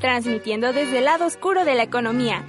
Transmitiendo desde el lado oscuro de la economía.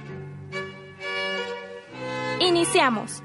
Iniciamos.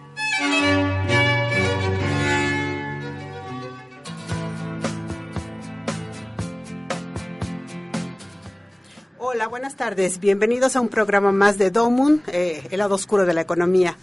Hola, buenas tardes. Bienvenidos a un programa más de Domun, eh, el lado oscuro de la economía.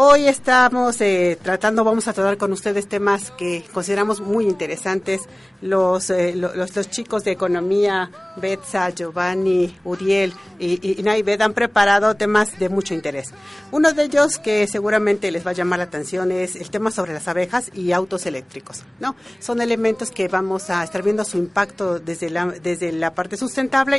Hoy estamos eh, tratando, vamos a tratar con ustedes temas que consideramos muy interesantes. Los, eh, lo- los, los chicos de economía, Betsa, Giovanni, Uriel y, y Naived han preparado temas de mucho interés. Uno de ellos que seguramente les va a llamar la atención es el tema sobre las abejas y autos eléctricos. ¿no? Son elementos que vamos a estar viendo su impacto desde la, desde la parte sustentable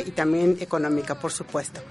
y también económica, por supuesto.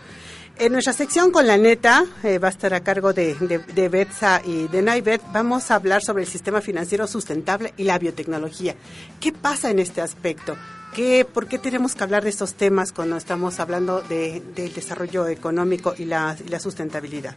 En nuestra sección con la neta, eh, va a estar a cargo de, de, de Betsa y de Naibet, vamos a hablar sobre el sistema financiero sustentable y la biotecnología. ¿Qué pasa en este aspecto? ¿Qué, ¿Por qué tenemos que hablar de estos temas cuando estamos hablando de- del desarrollo económico y la, y la sustentabilidad?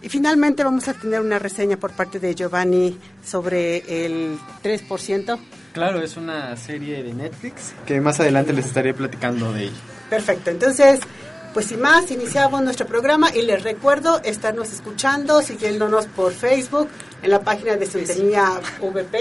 Y finalmente vamos a tener una reseña por parte de Giovanni sobre el 3%. Claro, es una serie de Netflix que más adelante les estaré platicando de ella. Perfecto, entonces, pues sin más, iniciamos nuestro programa y les recuerdo estarnos escuchando, siguiéndonos por Facebook, en la página de Sintonía VP,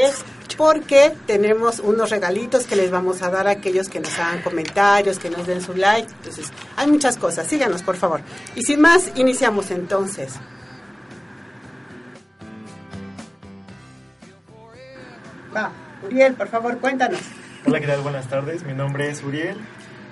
porque tenemos unos regalitos que les vamos a dar a aquellos que nos hagan comentarios, que nos den su like. Entonces, hay muchas cosas, síganos por favor. Y sin más, iniciamos entonces. Va, Uriel, por favor, cuéntanos. Hola, ¿qué tal? Buenas tardes. Mi nombre es Uriel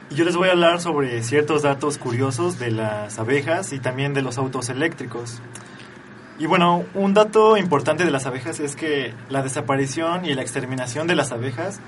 y yo les voy a hablar sobre ciertos datos curiosos de las abejas y también de los autos eléctricos. Y bueno, un dato importante de las abejas es que la desaparición y la exterminación de las abejas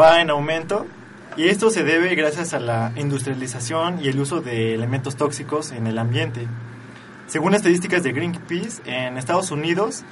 va en aumento y esto se debe gracias a la industrialización y el uso de elementos tóxicos en el ambiente. Según estadísticas de Greenpeace, en Estados Unidos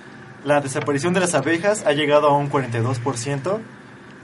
la desaparición de las abejas ha llegado a un 42%.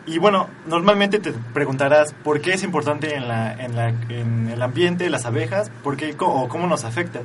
Y bueno, normalmente te preguntarás por qué es importante en, la, en, la, en el ambiente las abejas, por qué, o cómo nos afecta.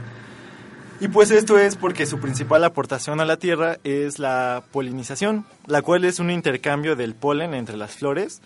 Y pues esto es porque su principal aportación a la Tierra es la polinización, la cual es un intercambio del polen entre las flores,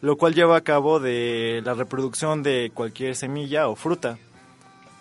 lo cual lleva a cabo de la reproducción de cualquier semilla o fruta.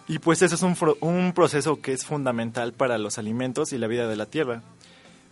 Y pues eso es un, un proceso que es fundamental para los alimentos y la vida de la Tierra.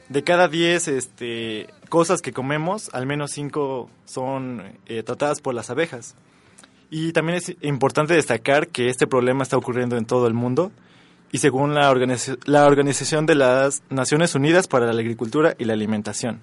De cada 10 este, cosas que comemos, al menos 5 son eh, tratadas por las abejas. Y también es importante destacar que este problema está ocurriendo en todo el mundo y según la, organiza- la Organización de las Naciones Unidas para la Agricultura y la Alimentación.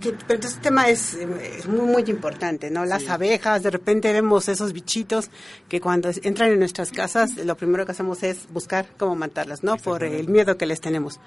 Pero entonces este tema es, eh, es muy, muy importante, ¿no? Las abejas, de repente vemos esos bichitos que cuando entran en nuestras casas, lo primero que hacemos es buscar cómo matarlas, ¿no? Por el miedo que les tenemos.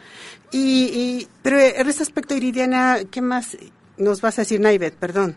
Y, y pero en este aspecto, Iridiana, ¿qué más nos vas a decir, Naibet? Perdón.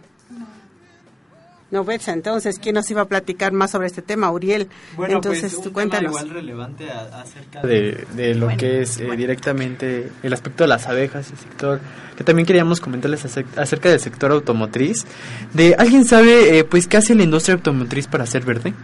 No, Betsa, entonces, ¿quién nos iba a platicar más sobre este tema? Uriel. Bueno, entonces, pues tú un cuéntanos. tema igual relevante a- acerca de, de lo que es eh, directamente el aspecto de las abejas, el sector que también queríamos comentarles acer- acerca del sector automotriz. De alguien sabe, eh, pues, qué hace la industria automotriz para ser verde.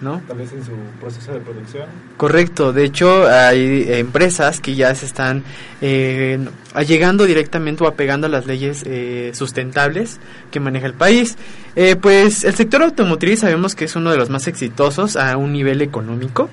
¿No? Tal vez en su proceso de producción. Correcto, de hecho hay empresas que ya se están eh, llegando directamente o apegando a las leyes eh, sustentables que maneja el país. Eh, pues el sector automotriz sabemos que es uno de los más exitosos a un nivel económico.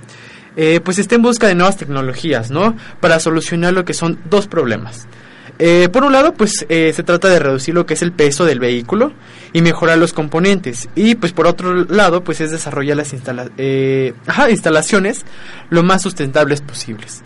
Eh, pues está en busca de nuevas tecnologías, ¿no? Para solucionar lo que son dos problemas. Eh, por un lado, pues eh, se trata de reducir lo que es el peso del vehículo y mejorar los componentes. Y pues por otro lado, pues es desarrollar las eh, instalaciones lo más sustentables posibles.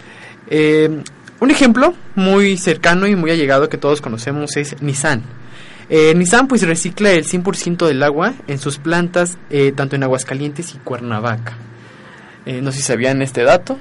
Un ejemplo muy cercano y muy allegado que todos conocemos es Nissan. Nissan pues recicla el 100% del agua en sus plantas, tanto en Aguascalientes y Cuernavaca. No sé si sabían este dato.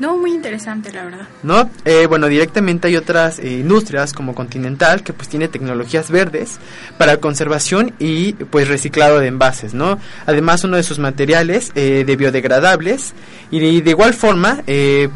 No, muy interesante, la verdad. ¿No? Eh, bueno, directamente hay otras eh, industrias como Continental que pues tiene tecnologías verdes para conservación y pues reciclado de envases, ¿no? Además uno de sus materiales eh, de biodegradables y de igual forma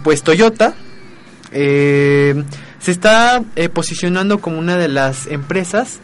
pues Toyota se está posicionando como una de las empresas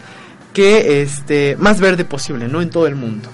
que este más verde posible, ¿no? En todo el mundo.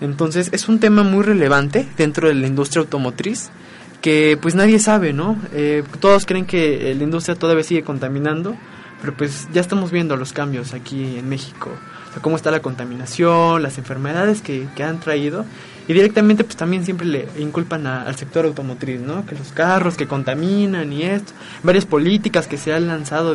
Entonces es un tema muy relevante dentro de la industria automotriz que pues nadie sabe, ¿no? Eh, todos creen que la industria todavía sigue contaminando, pero pues ya estamos viendo los cambios aquí en México, o sea, cómo está la contaminación, las enfermedades que, que han traído y directamente pues también siempre le inculpan al sector automotriz, ¿no? Que los carros que contaminan y esto, varias políticas que se han lanzado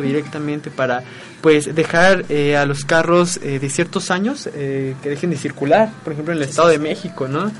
directamente para pues dejar eh, a los carros eh, de ciertos años que dejen de circular, por ejemplo en el Estado de México, ¿no?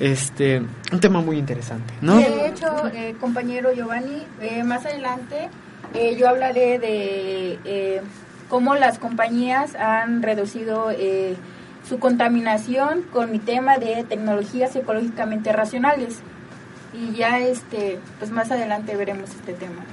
Este un tema muy interesante, ¿no? De hecho, eh, compañero Giovanni, eh, más adelante eh, yo hablaré de cómo las compañías han reducido su contaminación con mi tema de tecnologías ecológicamente racionales. Y ya este, pues más adelante veremos este tema.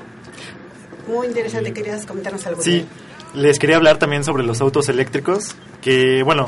Muy interesante, querías comentarnos algo. Sí, les quería hablar también sobre los autos eléctricos, que bueno,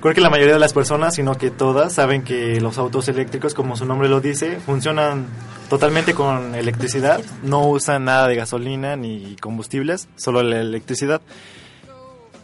Creo que la mayoría de las personas, sino que todas, saben que los autos eléctricos, como su nombre lo dice, funcionan totalmente con electricidad. No usan nada de gasolina ni combustibles, solo la electricidad.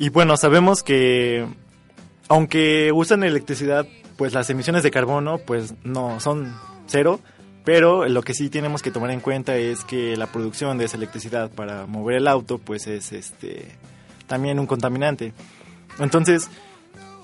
Y bueno, sabemos que aunque usan electricidad, pues las emisiones de carbono pues no son cero, pero lo que sí tenemos que tomar en cuenta es que la producción de esa electricidad para mover el auto pues es este también un contaminante. Entonces,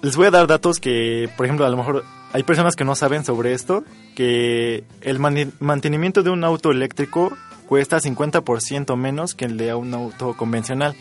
les voy a dar datos que, por ejemplo, a lo mejor hay personas que no saben sobre esto, que el mantenimiento de un auto eléctrico cuesta 50% menos que el de un auto convencional.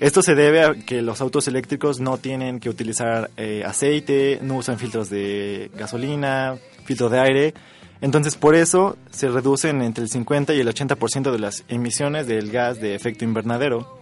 Esto se debe a que los autos eléctricos no tienen que utilizar eh, aceite, no usan filtros de gasolina, filtro de aire. Entonces, por eso se reducen entre el 50 y el 80% de las emisiones del gas de efecto invernadero.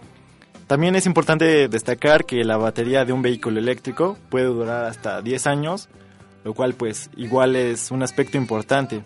También es importante destacar que la batería de un vehículo eléctrico puede durar hasta 10 años, lo cual pues igual es un aspecto importante.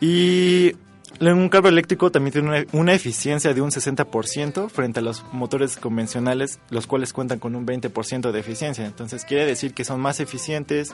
Y un carro eléctrico también tiene una, eficiencia de un 60% frente a los motores convencionales, los cuales cuentan con un 20% de eficiencia. Entonces quiere decir que son más eficientes,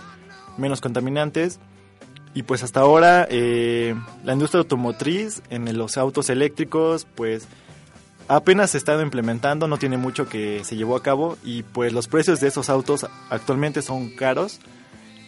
menos contaminantes. Y pues hasta ahora eh, la industria automotriz en los autos eléctricos pues apenas se está implementando, no tiene mucho que se llevó a cabo y pues los precios de esos autos actualmente son caros,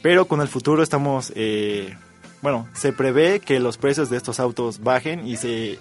pero con el futuro estamos, eh, bueno, se prevé que los precios de estos autos bajen y se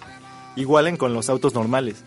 igualen con los autos normales.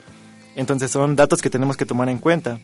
Entonces son datos que tenemos que tomar en cuenta.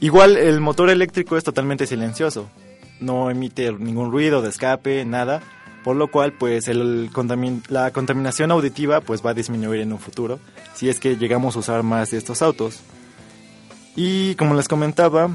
Igual el motor eléctrico es totalmente silencioso, no emite ningún ruido de escape, nada por lo cual pues el la contaminación auditiva pues va a disminuir en un futuro si es que llegamos a usar más de estos autos. Y como les comentaba,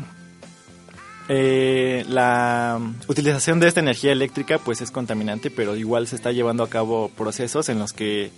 eh, la utilización de esta energía eléctrica pues es contaminante, pero igual se está llevando a cabo procesos en los que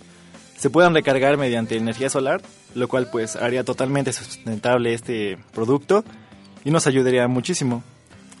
se puedan recargar mediante energía solar, lo cual pues haría totalmente sustentable este producto y nos ayudaría muchísimo.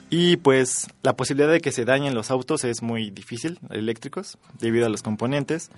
Y pues la posibilidad de que se dañen los autos es muy difícil, eléctricos, debido a los componentes.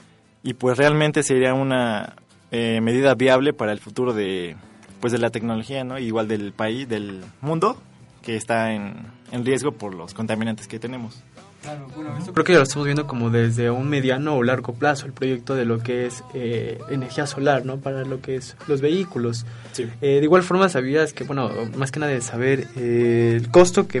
Y pues realmente sería una eh, medida viable para el futuro de, pues de la tecnología, ¿no? Igual del país, del mundo, que está en, en riesgo por los contaminantes que tenemos. Claro, bueno, esto creo que lo estamos viendo como desde un mediano o largo plazo, el proyecto de lo que es eh, energía solar, ¿no? Para lo que es los vehículos. Eh, de igual forma, sabías que, bueno, más que nada de saber eh, el costo que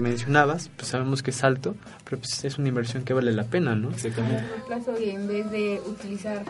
mencionabas, pues sabemos que es alto, pero pues es una inversión que vale la pena, ¿no? Exactamente. plazo y en vez de utilizar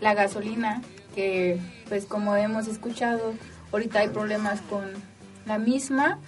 la gasolina, que pues como hemos escuchado, ahorita hay problemas con la misma,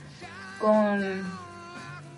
con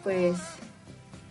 pues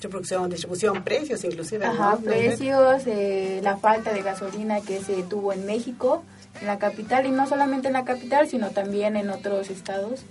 producción, distribución, precios inclusive. Ajá, precios, eh, la falta de gasolina que se tuvo en México, en la capital, y no solamente en la capital, sino también en otros estados.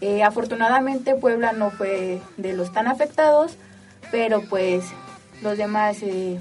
Eh, afortunadamente Puebla no fue de los tan afectados, pero pues los demás, eh,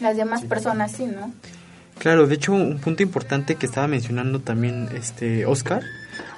las demás personas sí, ¿no? Claro, de hecho un punto importante que estaba mencionando también este Oscar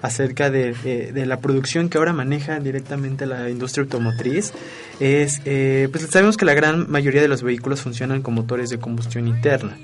acerca de, la producción que ahora maneja directamente la industria automotriz es, eh, pues sabemos que la gran mayoría de los vehículos funcionan con motores de combustión interna.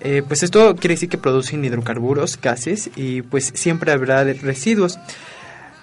Eh, pues esto quiere decir que producen hidrocarburos, gases y pues siempre habrá residuos.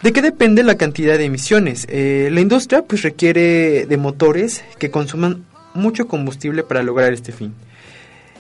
¿De qué depende la cantidad de emisiones? Eh, la industria pues requiere de motores que consuman mucho combustible para lograr este fin.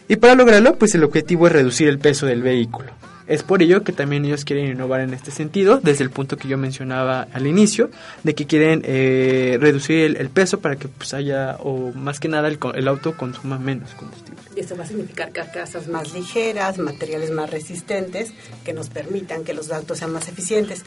Y para lograrlo pues el objetivo es reducir el peso del vehículo. Es por ello que también ellos quieren innovar en este sentido, desde el punto que yo mencionaba al inicio, de que quieren eh, reducir el, peso para que pues haya, o más que nada, el, el auto consuma menos combustible. Y esto va a significar carcasas más ligeras, materiales más resistentes, que nos permitan que los autos sean más eficientes.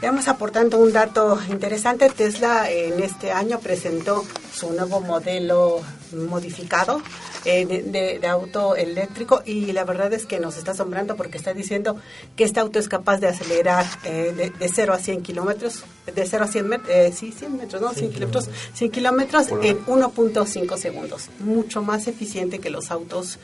Vamos aportando un dato interesante. Tesla en este año presentó su nuevo modelo modificado eh, de, auto eléctrico y la verdad es que nos está asombrando porque está diciendo que este auto es capaz de acelerar eh, de, de, 0 a 100 kilómetros, de 0 a 100 metros, eh, sí, 100 metros, no, 100 kilómetros, 100 kilómetros en 1.5 segundos, mucho más eficiente que los autos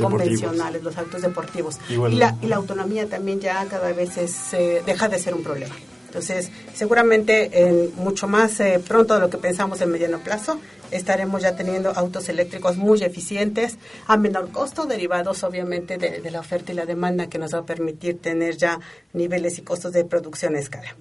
convencionales, los autos deportivos. Y, la, y la autonomía también ya cada vez es, deja de ser un problema. Entonces, seguramente en mucho más pronto de lo que pensamos en mediano plazo, estaremos ya teniendo autos eléctricos muy eficientes a menor costo, derivados obviamente de, la oferta y la demanda que nos va a permitir tener ya niveles y costos de producción a escala.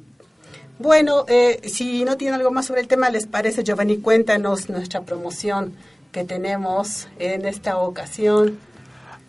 Bueno, eh, si no tienen algo más sobre el tema, ¿les parece, Giovanni? Cuéntanos nuestra promoción que tenemos en esta ocasión.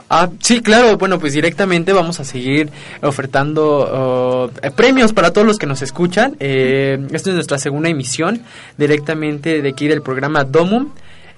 Ah, sí, claro. Bueno, pues directamente vamos a seguir ofertando uh, premios para todos los que nos escuchan. Eh, esta es nuestra segunda emisión directamente de aquí del programa Domum.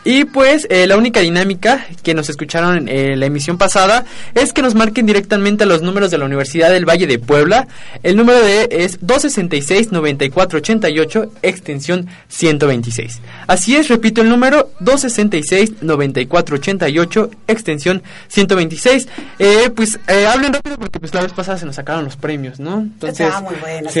Y pues eh, la única dinámica que nos escucharon en la emisión pasada es que nos marquen directamente a los números de la Universidad del Valle de Puebla. El número de es 266-9488, extensión 126. Así es, repito el número 266-9488, extensión 126. Eh, pues eh, hablen rápido porque pues la vez pasada se nos sacaron los premios, ¿no? Entonces, muy bueno, sí,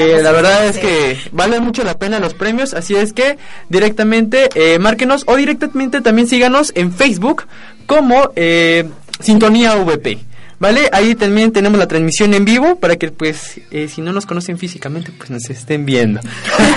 la verdad es que vale mucho la pena los premios, así es que directamente eh, márquenos o directamente también síganos en Facebook como eh, Sintonía VP. ¿Vale? Ahí también tenemos la transmisión en vivo para que, pues, eh, si no nos conocen físicamente, pues nos estén viendo.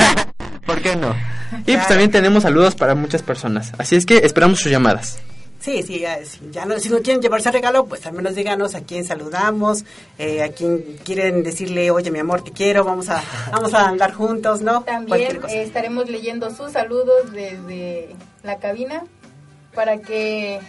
¿Por qué no? Y pues también tenemos saludos para muchas personas. Así es que esperamos sus llamadas. Sí, sí, ya no, si no quieren llevarse regalo, pues al menos díganos a quién saludamos, eh, a quién quieren decirle, oye, mi amor, te quiero, vamos a, vamos a andar juntos, ¿no? También estaremos leyendo sus saludos desde la cabina para que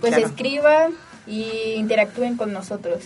pues escriban y interactúen con nosotros.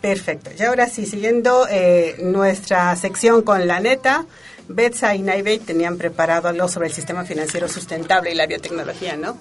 Perfecto. Y ahora sí, siguiendo eh, nuestra sección con la neta, Betsa y Naivey tenían preparado algo sobre el sistema financiero sustentable y la biotecnología, ¿no?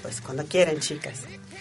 Pues cuando quieran, chicas.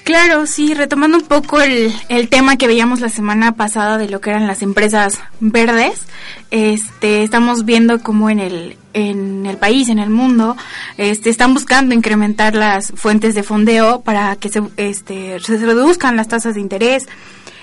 Claro, sí, retomando un poco el, el, tema que veíamos la semana pasada de lo que eran las empresas verdes, este, estamos viendo cómo en el, en el país, en el mundo, este, están buscando incrementar las fuentes de fondeo para que se, este, se reduzcan las tasas de interés.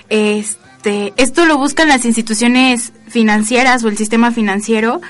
Este, esto lo buscan las instituciones financieras o el sistema financiero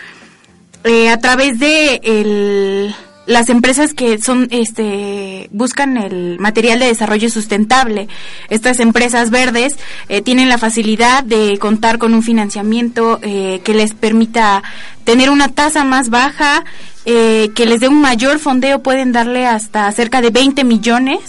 eh, a través de el las empresas que son este buscan el material de desarrollo sustentable. Estas empresas verdes eh, tienen la facilidad de contar con un financiamiento eh, que les permita tener una tasa más baja eh, que les dé un mayor fondeo. Pueden darle hasta cerca de 20 millones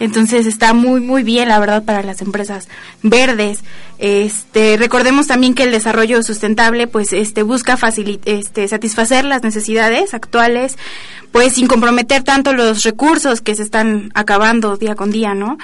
entonces está muy muy bien la verdad para las empresas verdes. Este recordemos también que el desarrollo sustentable pues este busca este satisfacer las necesidades actuales pues sin comprometer tanto los recursos que se están acabando día con día, ¿no?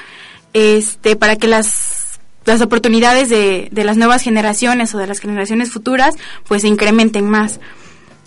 Este para que las las oportunidades de, de las nuevas generaciones o de las generaciones futuras pues se incrementen más.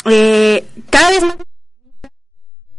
Eh, cada vez más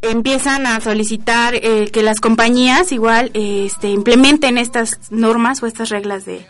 empiezan a solicitar eh, que las compañías igual este, implementen estas normas o estas reglas de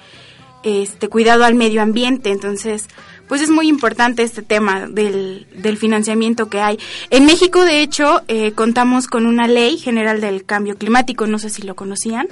este cuidado al medio ambiente entonces pues es muy importante este tema del, del financiamiento que hay en México de hecho eh, contamos con una ley general del cambio climático no sé si lo conocían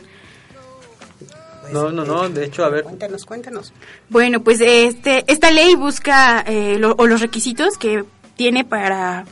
no, no, no, de hecho, a ver. Cuéntanos, cuéntanos. Bueno, pues este, esta ley busca, eh, o los requisitos que tiene para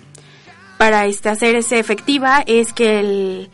para este, hacerse efectiva es que el,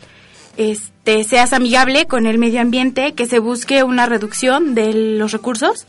este, seas amigable con el medio ambiente, que se busque una reducción de los recursos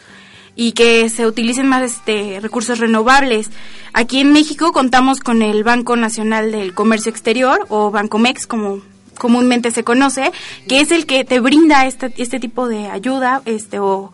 y que se utilicen más este, recursos renovables. Aquí en México contamos con el Banco Nacional del Comercio Exterior o Bancomex como comúnmente se conoce, que es el que te brinda este, este tipo de ayuda este, o,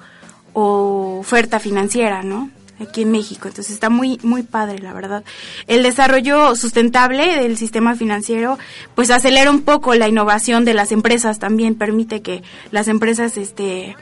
o oferta financiera, ¿no? Aquí en México. Entonces está muy muy padre, la verdad. El desarrollo sustentable del sistema financiero pues acelera un poco la innovación de las empresas, también permite que las empresas este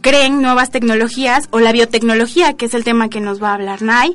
creen nuevas tecnologías o la biotecnología, que es el tema que nos va a hablar Nay,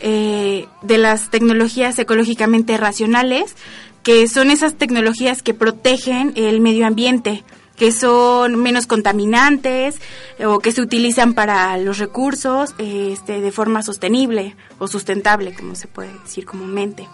eh, de las tecnologías ecológicamente racionales, que son esas tecnologías que protegen el medio ambiente que son menos contaminantes o que se utilizan para los recursos este, de forma sostenible o sustentable, como se puede decir comúnmente.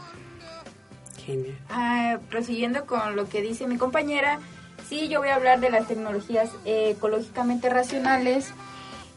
Ah, prosiguiendo con lo que dice mi compañera, sí, yo voy a hablar de las tecnologías ecológicamente racionales,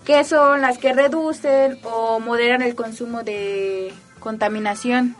que son las que reducen o moderan el consumo de contaminación.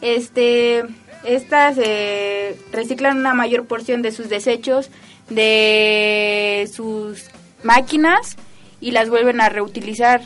Este, estas eh, reciclan una mayor porción de sus desechos de sus máquinas y las vuelven a reutilizar.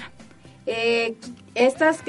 Eh, estas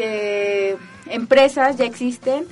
empresas ya existen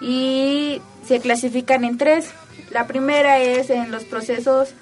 y se clasifican en tres. La primera es en los procesos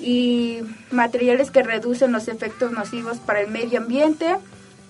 y materiales que reducen los efectos nocivos para el medio ambiente.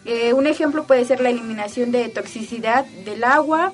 Eh, un ejemplo puede ser la eliminación de toxicidad del agua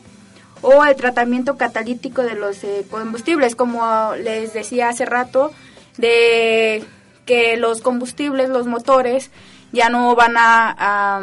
o el tratamiento catalítico de los combustibles, como les decía hace rato, de que los combustibles, los motores, ya no van a,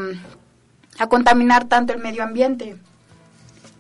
a, contaminar tanto el medio ambiente.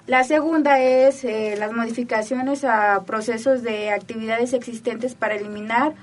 La segunda es eh, las modificaciones a procesos de actividades existentes para eliminar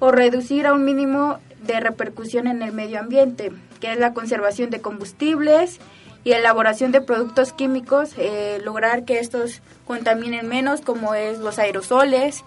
o reducir a un mínimo de repercusión en el medio ambiente, que es la conservación de combustibles y elaboración de productos químicos, eh, lograr que estos contaminen menos, como es los aerosoles,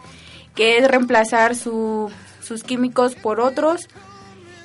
que es reemplazar sus químicos por otros.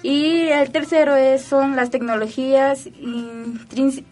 Y el tercero es, son las tecnologías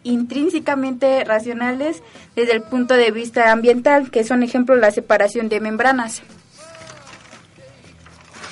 intrínsecamente racionales desde el punto de vista ambiental, que son ejemplo la separación de membranas.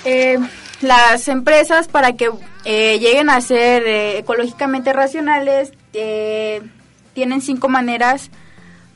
Eh, las empresas para que eh, lleguen a ser eh, ecológicamente racionales tienen cinco maneras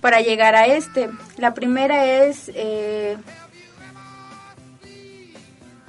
para llegar a este. La primera es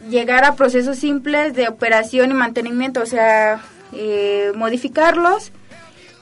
llegar a procesos simples de operación y mantenimiento, o sea, eh, modificarlos,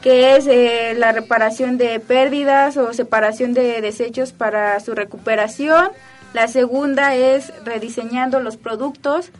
que es eh, la reparación de pérdidas o separación de desechos para su recuperación. La segunda es rediseñando los productos,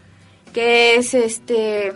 que es este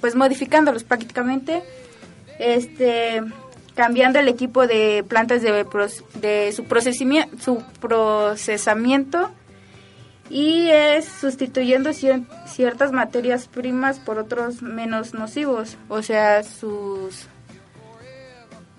pues modificándolos prácticamente. Este cambiando el equipo de plantas de, de su, procesamiento, su procesamiento y es sustituyendo ciertas materias primas por otros menos nocivos, o sea, sus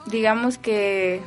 digamos que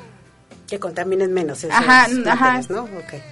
que contaminen menos esos ajá, ajá. ¿no? Okay.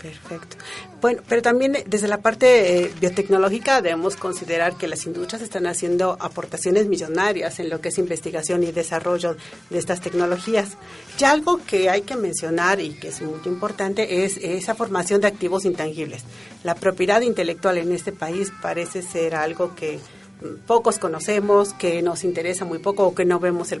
Perfecto. Bueno, pero también eh, desde la parte eh, biotecnológica debemos considerar que las industrias están haciendo aportaciones millonarias en lo que es investigación y desarrollo de estas tecnologías. Y algo que hay que mencionar y que es muy importante es esa formación de activos intangibles. La propiedad intelectual en este país parece ser algo que mm, pocos conocemos, que nos interesa muy poco o que no vemos el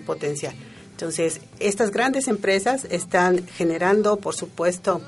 potencial. Entonces, estas grandes empresas están generando, por supuesto,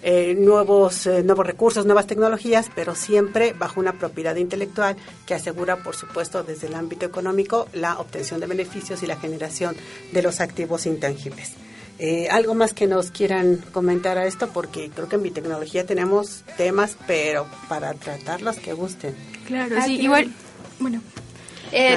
eh, nuevos, eh, nuevos recursos, nuevas tecnologías, pero siempre bajo una propiedad intelectual que asegura, por supuesto, desde el ámbito económico, la obtención de beneficios y la generación de los activos intangibles. Eh, ¿Algo más que nos quieran comentar a esto? Porque creo que en biotecnología tenemos temas, pero para tratarlos que gusten. Claro, sí, igual, bueno.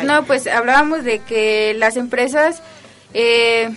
no, pues hablábamos de que las empresas eh,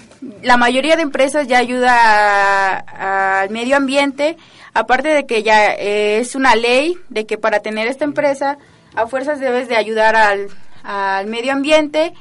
la mayoría de empresas ya ayuda al medio ambiente, aparte de que ya eh, es una ley de que para tener esta empresa a fuerzas debes de ayudar al, al medio ambiente,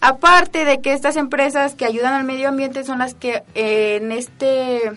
aparte de que estas empresas que ayudan al medio ambiente son las que eh, en este,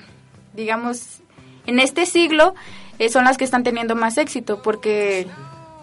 digamos, en este siglo eh, son las que están teniendo más éxito, porque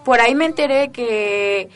por ahí me enteré que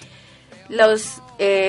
los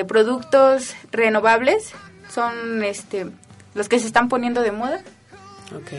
productos renovables son este los que se están poniendo de moda. Ok,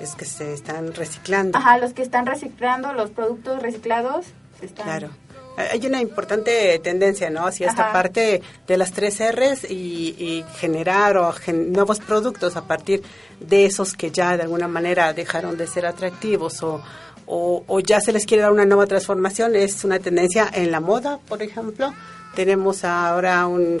es que se están reciclando. Ajá, los que están reciclando, los productos reciclados. Claro. Hay una importante tendencia, ¿no? Hacia esta parte de las tres R's y, generar o nuevos productos a partir de esos que ya de alguna manera dejaron de ser atractivos o, o, ya se les quiere dar una nueva transformación. Es una tendencia en la moda, por ejemplo. Tenemos ahora un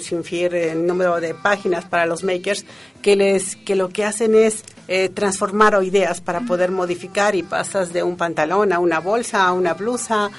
sinfín número de páginas para los makers que les que lo que hacen es eh, transformar ideas para poder modificar y pasas de un pantalón a una bolsa, a una blusa,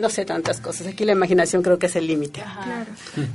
no sé tantas cosas. Aquí la imaginación creo que es el límite.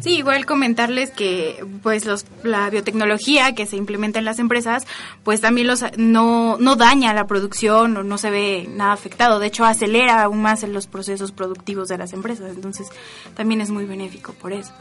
Sí, igual comentarles que pues los, la biotecnología que se implementa en las empresas, pues también los no, no daña la producción o no se ve nada afectado. De hecho, acelera aún más en los procesos productivos de las empresas. Entonces, también es muy benéfico por eso.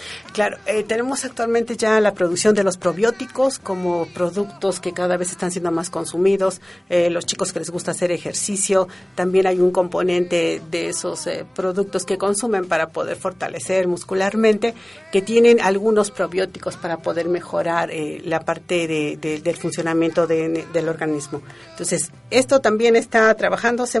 Claro, eh, tenemos actualmente ya la producción de los probióticos como productos que cada vez están siendo más consumidos. Eh, los chicos que les gusta hacer ejercicio, también hay un componente de esos eh, productos que consumen para poder fortalecer muscularmente, que tienen algunos probióticos para poder mejorar eh, la parte del funcionamiento del organismo. Entonces, esto también está trabajándose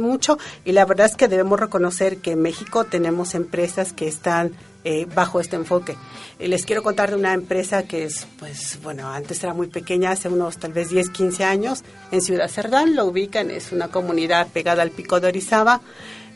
mucho y la verdad es que debemos reconocer que en México tenemos empresas que están eh, bajo este enfoque. les quiero contar de una empresa que es, pues, bueno, antes era muy pequeña, hace unos tal vez 10, 15 años, en Ciudad Cerdán, lo ubican, es una comunidad pegada al pico de Orizaba.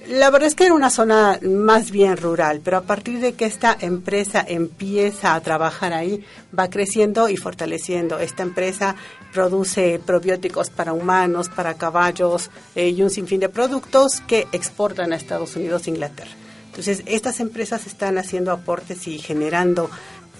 La verdad es que era una zona más bien rural, pero a partir de que esta empresa empieza a trabajar ahí, va creciendo y fortaleciendo. Esta empresa produce probióticos para humanos, para caballos eh, y un sinfín de productos que exportan a Estados Unidos e Inglaterra. Entonces, estas empresas están haciendo aportes y generando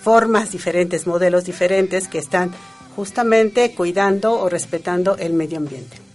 formas diferentes, modelos diferentes que están justamente cuidando o respetando el medio ambiente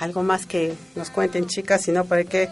algo más que nos cuenten chicas, sino para que,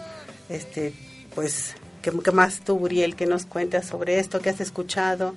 este, pues, ¿qué, más tú, Uriel, que nos cuentas sobre esto? ¿Qué has escuchado?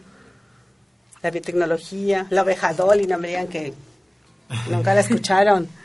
La biotecnología, la oveja Dolly, no me digan que nunca la escucharon.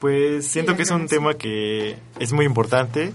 Pues siento que es un tema que es muy importante.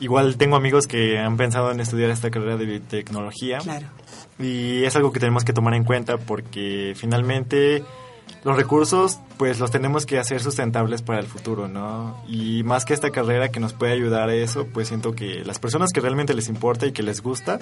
Igual tengo amigos que han pensado en estudiar esta carrera de biotecnología. Claro. Y es algo que tenemos que tomar en cuenta porque finalmente los recursos pues los tenemos que hacer sustentables para el futuro, ¿no? Y más que esta carrera que nos puede ayudar a eso, pues siento que las personas que realmente les importa y que les gusta,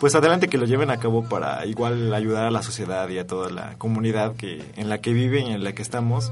pues adelante que lo lleven a cabo para igual ayudar a la sociedad y a toda la comunidad que en la que viven y en la que estamos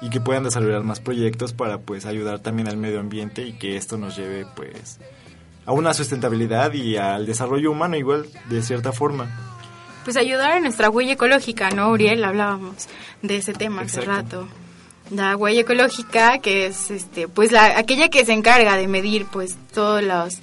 y que puedan desarrollar más proyectos para pues ayudar también al medio ambiente y que esto nos lleve pues a una sustentabilidad y al desarrollo humano igual de cierta forma pues ayudar a nuestra huella ecológica, ¿no, Uriel? Hablábamos de ese tema hace rato. La huella ecológica, que es este, pues la, aquella que se encarga de medir pues todos los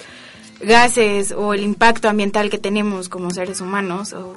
gases o el impacto ambiental que tenemos como seres humanos o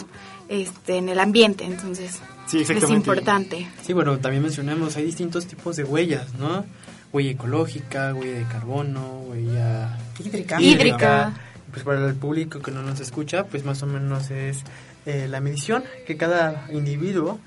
este en el ambiente, entonces es importante. Sí, bueno, también mencionamos, hay distintos tipos de huellas, ¿no? Huella ecológica, huella de carbono, huella hídrica. hídrica. Pues para el público que no nos escucha, pues más o menos es eh, la medición que cada individuo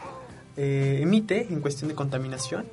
eh, emite en cuestión de contaminación,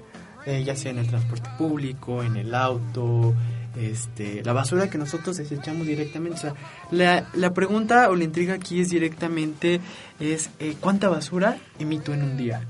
eh, ya sea en el transporte público, en el auto, este, la basura que nosotros desechamos directamente. La, la pregunta o la intriga aquí es directamente es cuánta basura emito en un día.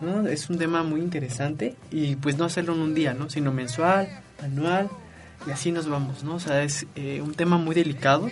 ¿no? Es un tema muy interesante y pues no hacerlo en un día, ¿no? sino mensual, anual y así nos vamos. ¿no? O sea, es un tema muy delicado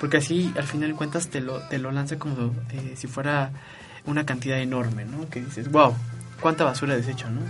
porque así al final de cuentas te lo, te lo lanza como eh, si fuera una cantidad enorme, ¿no? Que dices, wow, cuánta basura desecho, ¿no?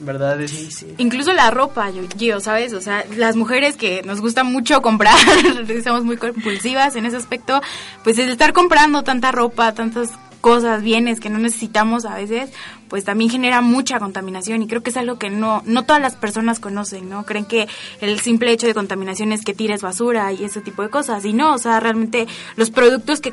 ¿Verdad? Es... Incluso la ropa, yo, ¿sabes? O sea, las mujeres que nos gusta mucho comprar, somos muy compulsivas en ese aspecto, pues el estar comprando tanta ropa, tantas cosas, bienes que no necesitamos a veces, pues también genera mucha contaminación y creo que es algo que no, no todas las personas conocen, ¿no? Creen que el simple hecho de contaminación es que tires basura y ese tipo de cosas y no, o sea, realmente los productos que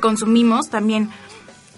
consumimos también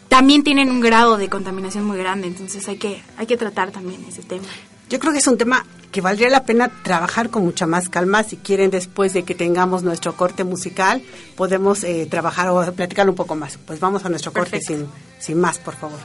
también tienen un grado de contaminación muy grande, entonces hay que hay que tratar también ese tema. Yo creo que es un tema que valdría la pena trabajar con mucha más calma. Si quieren, después de que tengamos nuestro corte musical, podemos eh, trabajar o platicar un poco más. Pues vamos a nuestro corte sin, sin más, por favor.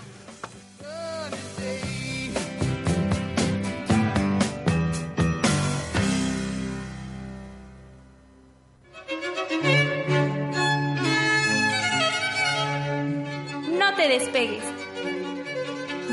No te despegues.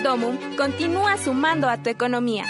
Domum continúa sumando a tu economía.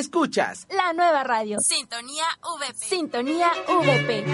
Escuchas la nueva radio. Sintonía VP. Sintonía VP.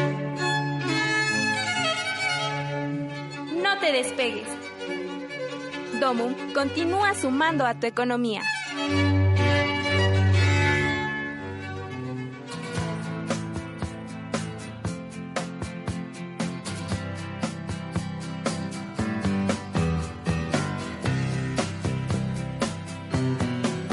No te despegues. Domum continúa sumando a tu economía.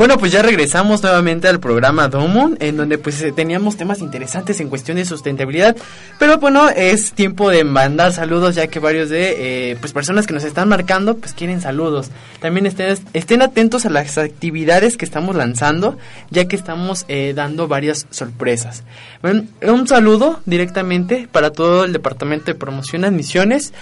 Bueno, pues ya regresamos nuevamente al programa Domon, en donde pues eh, teníamos temas interesantes en cuestión de sustentabilidad, pero bueno, es tiempo de mandar saludos ya que varios de eh, pues personas que nos están marcando pues quieren saludos. También estén, estén atentos a las actividades que estamos lanzando, ya que estamos eh, dando varias sorpresas. Un saludo directamente para todo el departamento de promoción admisiones.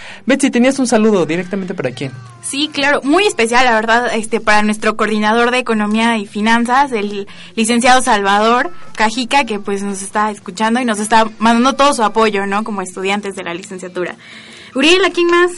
Betsy, tenías un saludo directamente para quién? Sí, claro, muy especial, la verdad, este para nuestro coordinador de economía y finanzas, el licenciado Salvador Cajica, que pues nos está escuchando y nos está mandando todo su apoyo, ¿no? Como estudiantes de la licenciatura. Uriel, ¿a quién más?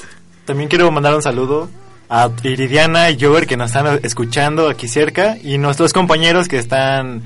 También quiero mandar un saludo a Iridiana y Jover que nos están escuchando aquí cerca y nuestros compañeros que están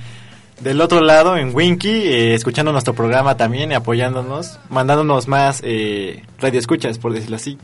del otro lado en Winky, eh, escuchando nuestro programa también y apoyándonos, mandándonos más eh, radioescuchas, por decirlo así.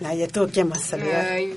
Naya, ¿tú quién más saludar? Ay,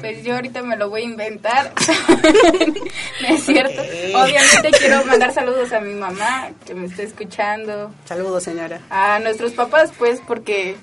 pues yo ahorita me lo voy a inventar. no es cierto. Obviamente quiero mandar saludos a mi mamá que me está escuchando. Saludos, señora. A nuestros papás, pues, porque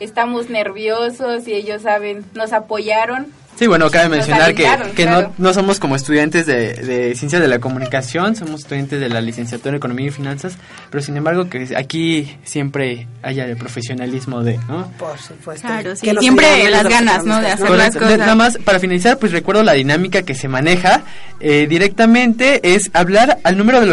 estamos nerviosos y ellos saben, nos apoyaron Sí, bueno, cabe mencionar que, que claro. no, no somos como estudiantes de, de ciencias de la comunicación, somos estudiantes de la licenciatura en economía y finanzas, pero sin embargo que aquí siempre haya el profesionalismo de, ¿no? Por supuesto. Claro, sí, Que nos siempre las ganas, ¿no? De hacer las Correcto. Cosas. Nada más, para finalizar, pues recuerdo la dinámica que se maneja eh, directamente es hablar al número de la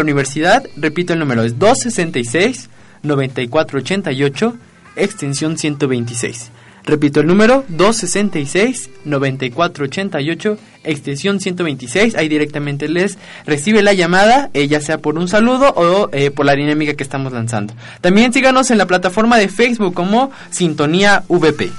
universidad, repito el número, es 266-9488, extensión 126. Repito el número, 266-9488, extensión 126. Ahí directamente les recibe la llamada, eh, ya sea por un saludo o eh, por la dinámica que estamos lanzando. También síganos en la plataforma de Facebook como Sintonía VP.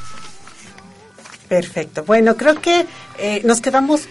Perfecto. Bueno, creo que eh, nos quedamos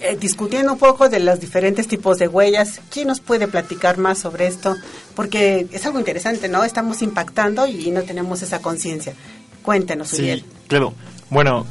eh, discutiendo un poco de los diferentes tipos de huellas. ¿Quién nos puede platicar más sobre esto? Porque es algo interesante, ¿no? Estamos impactando y no tenemos esa conciencia. Cuéntenos, Sí, Uriel. claro. Bueno,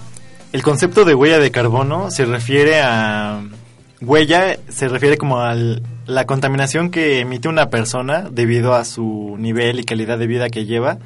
el concepto de huella de carbono se refiere a huella, se refiere como a la contaminación que emite una persona debido a su nivel y calidad de vida que lleva.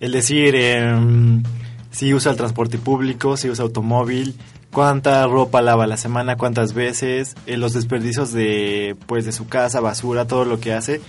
Es decir, em, si usa el transporte público, si usa automóvil, cuánta ropa lava a la semana, cuántas veces, eh, los desperdicios de pues de su casa, basura, todo lo que hace.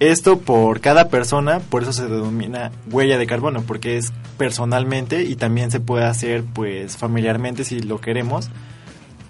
Esto por cada persona, por eso se denomina huella de carbono, porque es personalmente y también se puede hacer pues familiarmente si lo queremos.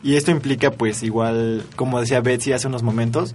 Y esto implica pues igual, como decía Betsy hace unos momentos,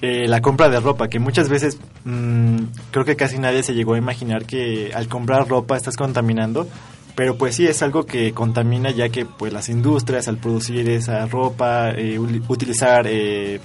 eh, la compra de ropa, que muchas veces mm, creo que casi nadie se llegó a imaginar que al comprar ropa estás contaminando, pero pues sí es algo que contamina ya que pues las industrias al producir esa ropa, eh, utilizar eh,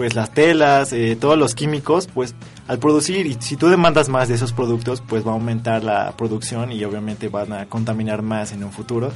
pues las telas, eh, todos los químicos, pues al producir y si tú demandas más de esos productos, pues va a aumentar la producción y obviamente van a contaminar más en un futuro.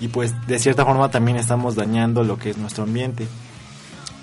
Y pues de cierta forma también estamos dañando lo que es nuestro ambiente.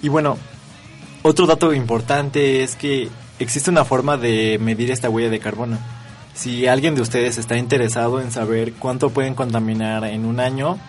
Y bueno, otro dato importante es que existe una forma de medir esta huella de carbono. Si alguien de ustedes está interesado en saber cuánto pueden contaminar en un año,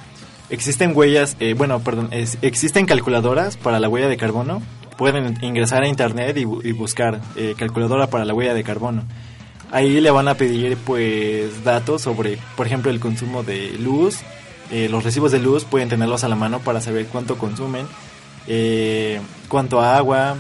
existen huellas, eh, bueno, perdón, es- existen calculadoras para la huella de carbono. Pueden ingresar a internet y, bu- y buscar eh, calculadora para la huella de carbono. Ahí le van a pedir pues datos sobre, por ejemplo, el consumo de luz, eh, los recibos de luz pueden tenerlos a la mano para saber cuánto consumen, eh, cuánto agua,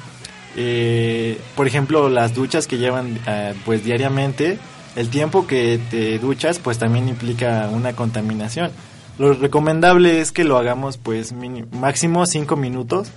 eh, por ejemplo, las duchas que llevan pues diariamente, el tiempo que te duchas pues también implica una contaminación. Lo recomendable es que lo hagamos pues mini- máximo 5 minutos.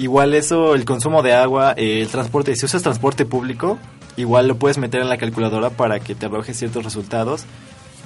Igual eso, el consumo de agua, eh, el transporte, si usas transporte público, igual lo puedes meter en la calculadora para que te arroje ciertos resultados.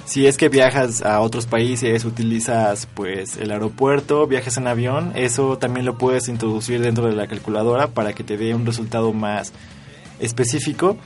Si es que viajas a otros países, utilizas pues el aeropuerto, viajas en avión, eso también lo puedes introducir dentro de la calculadora para que te dé un resultado más específico.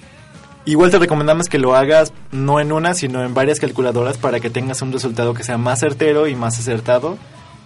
Igual te recomendamos que lo hagas no en una, sino en varias calculadoras para que tengas un resultado que sea más certero y más acertado,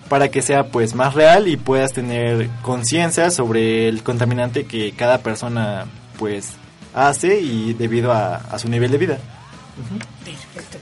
para que sea pues más real y puedas tener conciencia sobre el contaminante que cada persona pues hace y debido a, a su nivel de vida.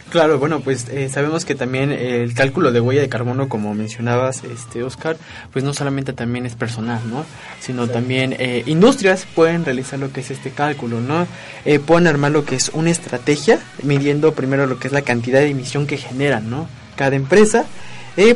Claro, bueno, pues eh, sabemos que también el cálculo de huella de carbono, como mencionabas, este Oscar, pues no solamente también es personal, ¿no? Sino también eh, industrias pueden realizar lo que es este cálculo, ¿no? Eh, pueden armar lo que es una estrategia, midiendo primero lo que es la cantidad de emisión que generan, ¿no? Cada empresa,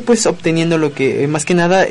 pues obteniendo lo que, más que nada,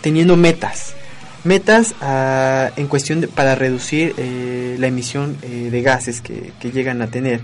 teniendo metas, metas ah, en cuestión de, para reducir la emisión de gases que, llegan a tener.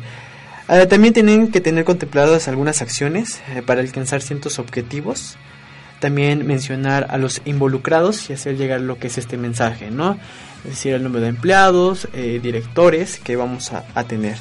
Ah, también tienen que tener contempladas algunas acciones eh, para alcanzar ciertos objetivos. También mencionar a los involucrados y hacer llegar lo que es este mensaje, ¿no? Es decir, el número de empleados, eh, directores que vamos a, a, tener.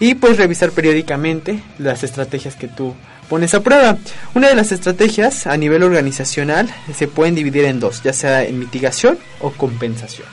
Y pues revisar periódicamente las estrategias que tú pones a prueba. Una de las estrategias a nivel organizacional se pueden dividir en dos, ya sea en mitigación o compensación.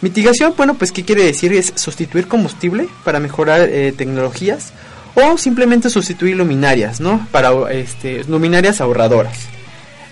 Mitigación, bueno, pues ¿qué quiere decir? Es sustituir combustible para mejorar eh, tecnologías o simplemente sustituir luminarias, ¿no? Para este, luminarias ahorradoras.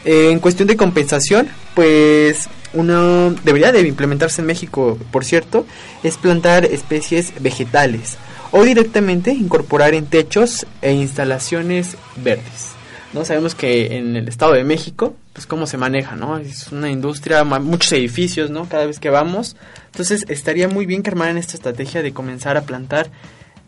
En cuestión de compensación, pues uno debería de implementarse en México, por cierto, es plantar especies vegetales o directamente incorporar en techos e instalaciones verdes. ¿no? Sabemos que en el Estado de México, pues cómo se maneja, ¿no? Es una industria, muchos edificios, ¿no? Cada vez que vamos. Entonces estaría muy bien que armaran esta estrategia de comenzar a plantar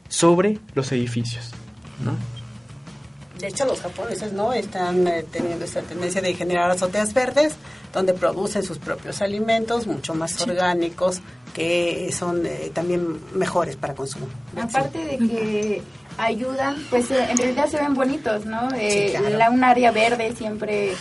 sobre los edificios, ¿no? De hecho, los japoneses no están eh, teniendo esta tendencia de generar azoteas verdes, donde producen sus propios alimentos, mucho más orgánicos, que son eh, también mejores para consumo. Aparte de que ayudan, pues eh, en realidad se ven bonitos, ¿no? La, un área verde siempre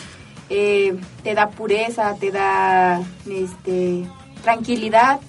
eh, te da pureza, te da este, tranquilidad,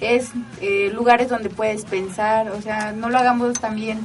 es lugares donde puedes pensar, o sea, no lo hagamos también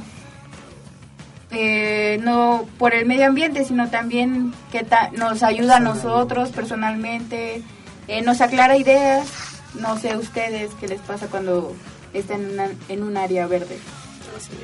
no por el medio ambiente, sino también que nos ayuda a nosotros personalmente, nos aclara ideas, no sé ustedes qué les pasa cuando están en, en un área verde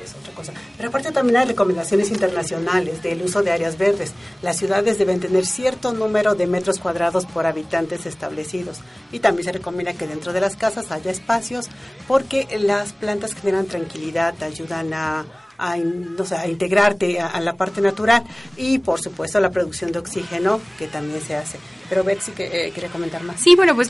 es otra cosa. Pero aparte también hay recomendaciones internacionales del uso de áreas verdes. Las ciudades deben tener cierto número de metros cuadrados por habitantes establecidos. Y también se recomienda que dentro de las casas haya espacios porque las plantas generan tranquilidad, ayudan a a, a integrarte a, la parte natural y por supuesto la producción de oxígeno que también se hace. Pero Betsy que, eh, quería comentar más. Sí, bueno, pues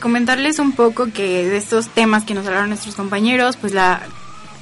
comentarles un poco que de estos temas que nos hablaron nuestros compañeros, pues la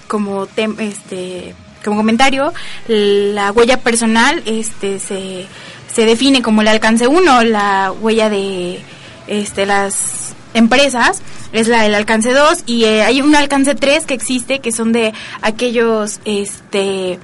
como este como comentario, la huella personal este se, se define como el alcance 1, la huella de este las empresas es la del alcance 2 y eh, hay un alcance 3 que existe que son de aquellos este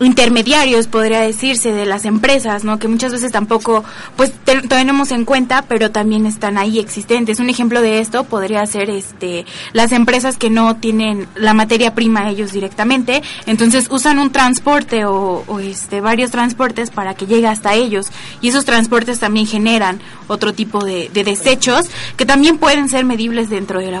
intermediarios, podría decirse, de las empresas, ¿no? Que muchas veces tampoco, pues, tenemos en cuenta, pero también están ahí existentes. Un ejemplo de esto podría ser, este, las empresas que no tienen la materia prima ellos directamente, entonces usan un transporte o, este, varios transportes para que llegue hasta ellos. Y esos transportes también generan otro tipo de, de desechos que también pueden ser medibles dentro de la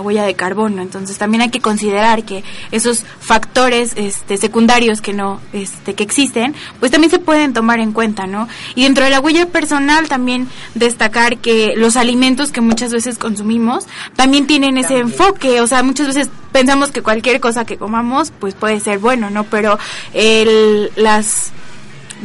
huella de carbono. Entonces también hay que considerar que esos factores, este, secundarios que no, este, que existen, pues también se pueden tomar en cuenta, ¿no? Y dentro de la huella personal también destacar que los alimentos que muchas veces consumimos también tienen ese enfoque, o sea, muchas veces pensamos que cualquier cosa que comamos pues puede ser bueno, ¿no? Pero el, las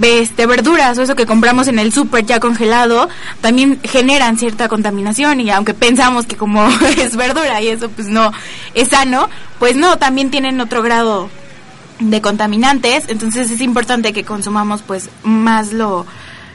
este, verduras o eso que compramos en el súper ya congelado también generan cierta contaminación y aunque pensamos que como es verdura y eso pues no es sano, pues no, también tienen otro grado de contaminantes, entonces es importante que consumamos pues más lo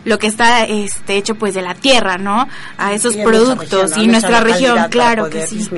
lo que está este hecho pues de la tierra, ¿no? A esos productos y nuestra, región, claro que sí.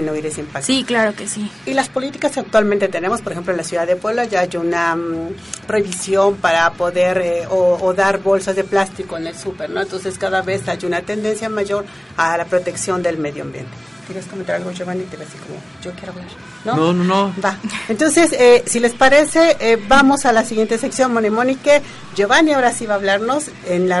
Sí, claro que sí. Y las políticas que actualmente tenemos, por ejemplo, en la ciudad de Puebla ya hay una mm, prohibición para poder eh, o, dar bolsas de plástico en el súper, ¿no? Entonces cada vez hay una tendencia mayor a la protección del medio ambiente. ¿Quieres comentar algo, Giovanni? Te así como, yo quiero hablar. ¿No? No, no, no. Va. Entonces, eh, si les parece, eh, vamos a la siguiente sección, Moni Mónica. Giovanni ahora sí va a hablarnos en la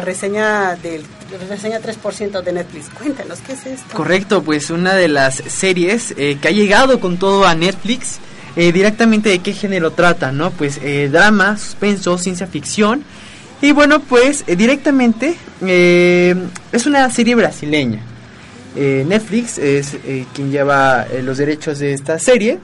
reseña del reseña 3% de Netflix. Cuéntanos, ¿qué es esto? Correcto, pues una de las series eh, que ha llegado con todo a Netflix eh, directamente de qué género trata, ¿no? Pues eh, drama, suspenso, ciencia ficción. Y bueno, pues eh, directamente eh, es una serie brasileña. Eh, Netflix es eh, quien lleva eh, los derechos de esta serie.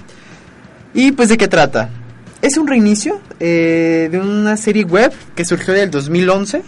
¿Y pues de qué trata? Es un reinicio de una serie web que surgió del 2011,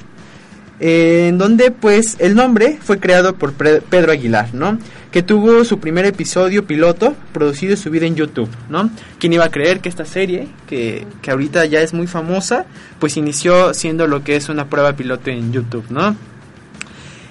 eh, en donde pues el nombre fue creado por Pedro Aguilar, ¿no? Que tuvo su primer episodio piloto producido y subido en YouTube, ¿no? ¿Quién iba a creer que esta serie, que, que ahorita ya es muy famosa, pues inició siendo lo que es una prueba piloto en YouTube, ¿no?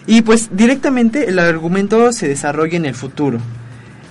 Y pues directamente el argumento se desarrolla en el futuro.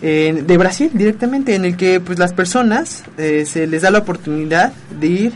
de Brasil directamente, en el que pues las personas eh, se les da la oportunidad de ir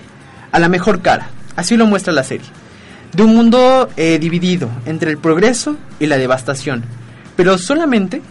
a la mejor cara. Así lo muestra la serie. De un mundo eh, dividido entre el progreso y la devastación. Pero solamente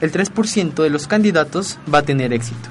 el 3% de los candidatos va a tener éxito.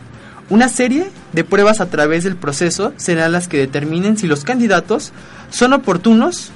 Una serie de pruebas a través del proceso serán las que determinen si los candidatos son oportunos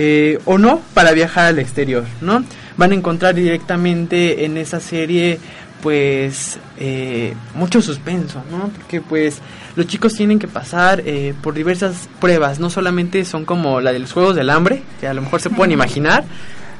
eh, o no para viajar al exterior, ¿no? Van a encontrar directamente en esa serie pues eh, mucho suspenso, ¿no? Porque pues los chicos tienen que pasar eh, por diversas pruebas, no solamente son como la de los Juegos del Hambre, que a lo mejor se pueden imaginar,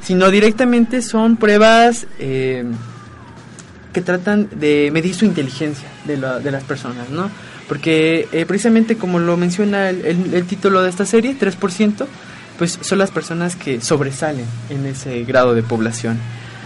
sino directamente son pruebas eh, que tratan de medir su inteligencia de, la- de las personas, ¿no? Porque precisamente como lo menciona el, el- el título de esta serie, 3%, pues son las personas que sobresalen en ese grado de población,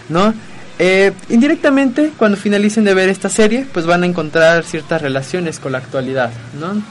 ¿no? Eh, indirectamente, cuando finalicen de ver esta serie, pues van a encontrar ciertas relaciones con la actualidad, ¿no?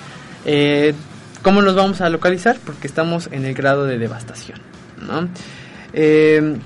Eh, ¿Cómo nos vamos a localizar? Porque estamos en el grado de devastación, ¿no? Eh,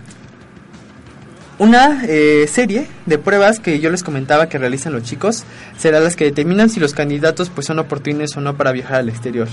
una eh, serie de pruebas que yo les comentaba que realizan los chicos será las que determinan si los candidatos pues son oportunos o no para viajar al exterior.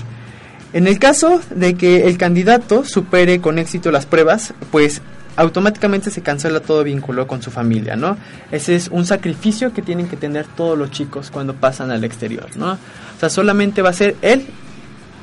En el caso de que el candidato supere con éxito las pruebas, pues automáticamente se cancela todo vínculo con su familia, ¿no? Ese es un sacrificio que tienen que tener todos los chicos cuando pasan al exterior, ¿no? O sea, solamente va a ser él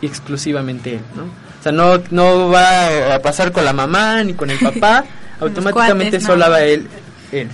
y exclusivamente él, ¿no? O sea, no, no va a pasar con la mamá ni con el papá, automáticamente cuates, solo no. va él, él.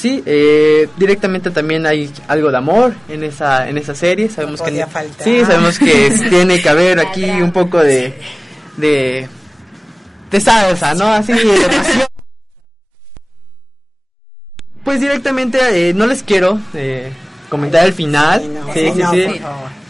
Sí, eh, directamente también hay algo de amor en esa en esa serie. Sabemos No que faltar. sí, sabemos que tiene que haber aquí un poco de de de salsa, ¿no? Así de pasión. Pues directamente eh, no les quiero eh, comentar el final. Sí, no, Sí, sí, no, sí.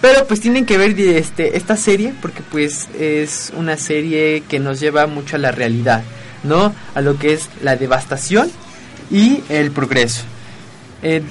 Pero pues tienen que ver este esta serie porque pues es una serie que nos lleva mucho a la realidad, ¿no? A lo que es la devastación y el progreso. Eh,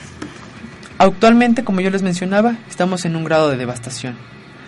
actualmente, como yo les mencionaba, estamos en un grado de devastación.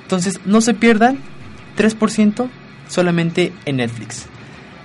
Entonces, no se pierdan 3% solamente en Netflix.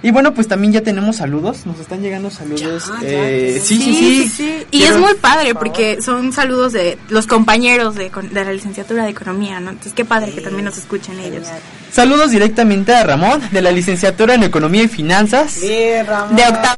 Y bueno, pues también ya tenemos saludos, nos están llegando saludos. Ya, ya, eh, sí, sí, sí, sí, Y Quiero- es muy padre porque son saludos de los compañeros de, de la licenciatura de economía, ¿no? Entonces qué padre que también nos escuchen ellos. Saludos directamente a Ramón de la licenciatura en Economía y Finanzas. Bien, Ramón. De octavo,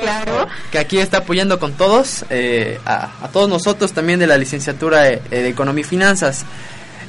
claro. que aquí está apoyando con todos, eh, a, a todos nosotros también de la licenciatura eh, de Economía y Finanzas.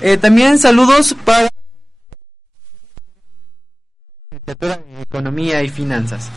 Eh, también saludos para la licenciatura de Economía y Finanzas.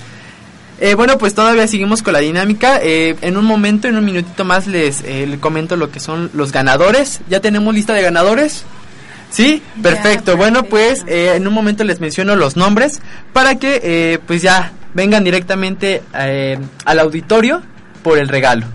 Eh, bueno, pues todavía seguimos con la dinámica. En un momento, en un minutito más, les, les comento lo que son los ganadores. ¿Ya tenemos lista de ganadores? ¿Sí? Perfecto. Bueno, pues en un momento les menciono los nombres para que pues ya vengan directamente eh, al auditorio por el regalo.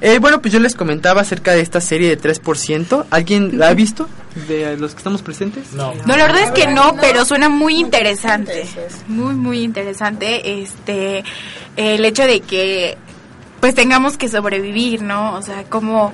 Eh, bueno, pues yo les comentaba acerca de esta serie de 3%. ¿Alguien la ha visto de los que estamos presentes? No. No, la verdad es que no, pero suena muy interesante. Muy, muy interesante. Este, el hecho de que, pues tengamos que sobrevivir, ¿no? O sea, como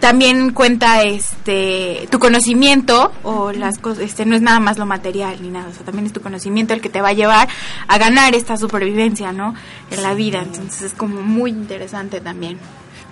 también cuenta este tu conocimiento o las cosas este no es nada más lo material ni nada o sea también es tu conocimiento el que te va a llevar a ganar esta supervivencia no en la vida. Entonces es como muy interesante también.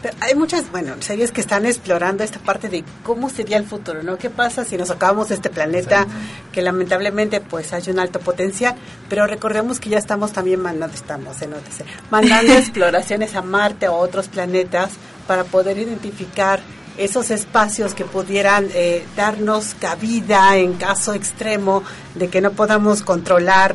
Pero hay muchas, bueno, series que están explorando esta parte de cómo sería el futuro, ¿no? ¿Qué pasa si nos acabamos de este planeta que lamentablemente pues hay un alto potencial, pero recordemos que ya estamos también mandando, estamos en OTC, mandando exploraciones a Marte o a otros planetas para poder identificar esos espacios que pudieran eh, darnos cabida en caso extremo de que no podamos controlar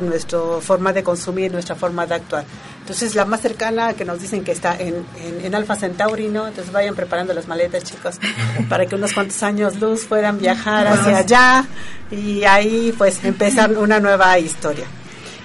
nuestra forma de consumir, nuestra forma de actuar. Entonces la más cercana que nos dicen que está en, en, Alfa Centauri, ¿no? Entonces vayan preparando las maletas, chicos, para que unos cuantos años luz puedan viajar hacia allá y ahí pues empezar una nueva historia.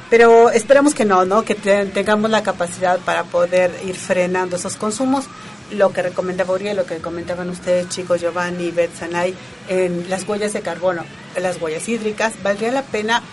Pero esperamos que no, ¿no? Que tengamos la capacidad para poder ir frenando esos consumos. Lo que recomendaba Uriel, lo que comentaban ustedes, chicos, Giovanni, Beth, Sanay, en las huellas de carbono, en las huellas hídricas, valdría la pena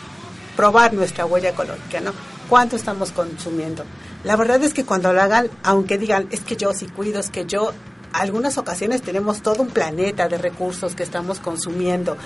probar nuestra huella ecológica, ¿no? ¿Cuánto estamos consumiendo? La verdad es que cuando lo hagan, aunque digan, es que yo sí cuido, es que yo algunas ocasiones tenemos todo un planeta de recursos que estamos consumiendo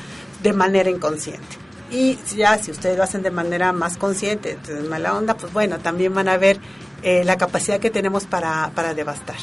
de manera inconsciente. Y ya si ustedes lo hacen de manera más consciente, de mala onda, pues bueno, también van a ver eh, la capacidad que tenemos para, para devastar.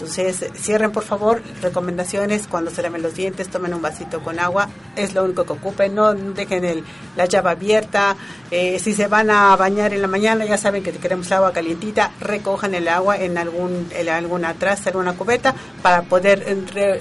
Entonces, cierren por favor. Recomendaciones, cuando se laven los dientes, tomen un vasito con agua. Es lo único que ocupen. No dejen el, la llave abierta. Eh, si se van a bañar en la mañana, ya saben que queremos agua calientita. Recojan el agua en algún en alguna traza, en una cubeta, para poder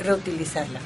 reutilizarla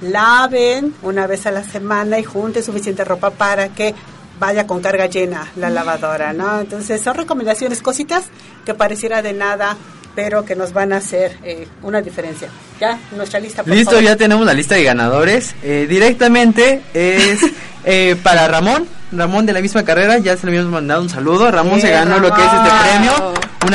laven una vez a la semana y junten suficiente ropa para que vaya con carga llena la lavadora, ¿no? Entonces son recomendaciones, cositas que pareciera de nada, pero que nos van a hacer eh, una diferencia. Ya, nuestra lista. Listo, ya tenemos la lista de ganadores. Eh, directamente es eh, para Ramón, Ramón de la misma carrera, ya se le habíamos mandado un saludo. Ramón se ganó lo que es este premio. Un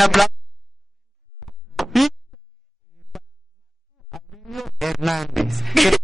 aplauso. Hernández.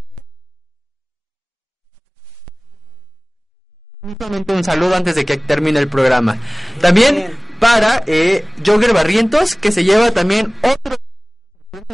un saludo antes de que termine el programa. También para eh, Jogger Barrientos, que se lleva también otro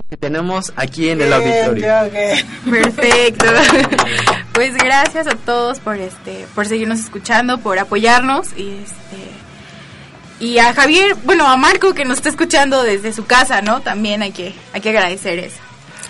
que tenemos aquí en el auditorio. Perfecto. pues gracias a todos por este por seguirnos escuchando, por apoyarnos y este y a Javier, bueno, a Marco que nos está escuchando desde su casa, ¿no? También hay que hay que agradecer eso.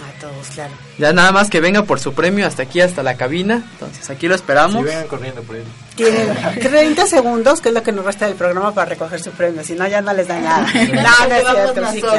A todos, claro. Ya nada más que venga por su premio hasta aquí, hasta la cabina. Entonces aquí lo esperamos. Sí, vengan corriendo por él. Tienen 30 segundos, que es lo que nos resta del programa para recoger su premio. Si no, ya no les da nada. no, es cierto,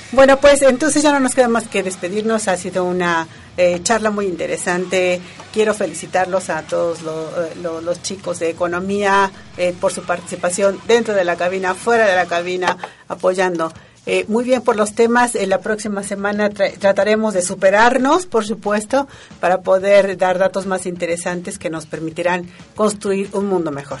Bueno, pues entonces ya no nos queda más que despedirnos. Ha sido una eh, charla muy interesante. Quiero felicitarlos a todos eh, los chicos de economía eh, por su participación dentro de la cabina, fuera de la cabina, apoyando eh, muy bien por los temas. En la próxima semana trataremos de superarnos, por supuesto, para poder dar datos más interesantes que nos permitirán construir un mundo mejor.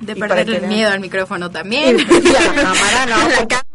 De perder el miedo al micrófono también. la cámara, no.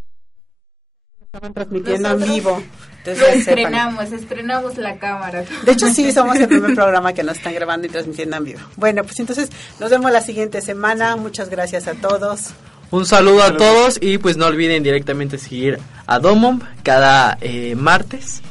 Estaban transmitiendo en vivo. estrenamos, estrenamos la cámara. De hecho, sí, somos el primer programa que nos están grabando y transmitiendo en vivo. Bueno, pues entonces nos vemos la siguiente semana. Muchas gracias a todos. Un saludo a todos y pues no olviden directamente seguir a Domom cada eh, martes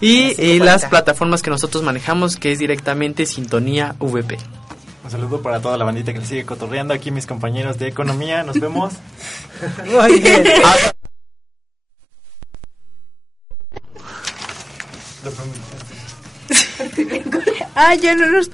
y, las plataformas que nosotros manejamos que es directamente Sintonía VP. Un saludo para toda la bandita que le sigue cotorreando aquí mis compañeros de economía, nos vemos. Muy bien. ah, ya no nos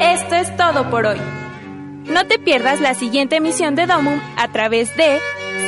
Esto es todo por hoy. No te pierdas la siguiente emisión de Domum a través de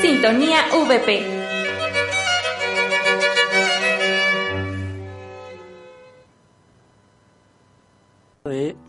Sintonía VP.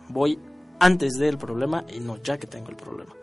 voy antes del problema y no ya que tengo el problema.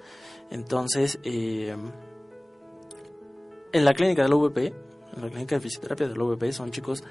Entonces, eh, en la clínica del VP, en la clínica de fisioterapia del VP, son chicos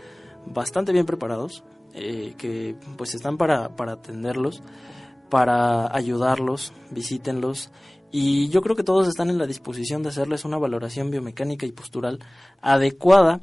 bastante bien preparados, eh, que pues están para, para atenderlos para ayudarlos, visítenlos y yo creo que todos están en la disposición de hacerles una valoración biomecánica y postural adecuada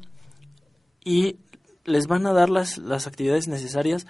y les van a dar las, las actividades necesarias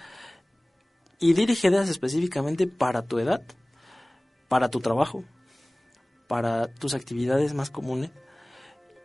y dirigidas específicamente para tu edad, para tu trabajo, para tus actividades más comunes.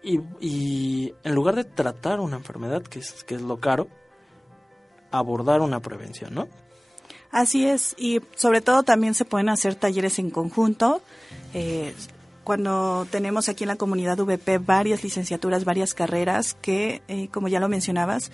Y, y, en lugar de tratar una enfermedad, que es, que es lo caro, abordar una prevención, ¿no? Así es, y sobre todo también se pueden hacer talleres en conjunto. Eh, cuando tenemos aquí en la comunidad VP varias licenciaturas, varias carreras que, eh, como ya lo mencionabas,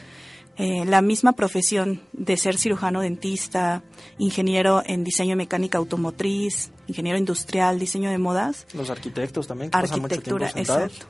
eh, la misma profesión de ser cirujano dentista, ingeniero en diseño mecánica automotriz, ingeniero industrial, diseño de modas. Los arquitectos también. Que arquitectura, exacto.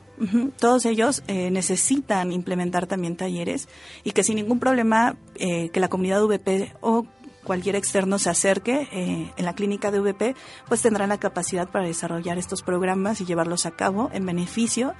Todos ellos necesitan implementar también talleres y que sin ningún problema que la comunidad VP o cualquier externo se acerque eh, en la clínica de VP, pues tendrán la capacidad para desarrollar estos programas y llevarlos a cabo en beneficio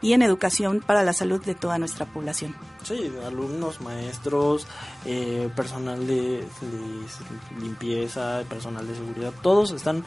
y en educación para la salud de toda nuestra población. Sí, alumnos, maestros, eh, personal de, de, limpieza, personal de seguridad, todos están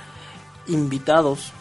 invitados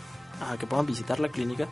a que puedan visitar la clínica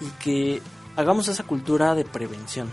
y que hagamos esa cultura de prevención.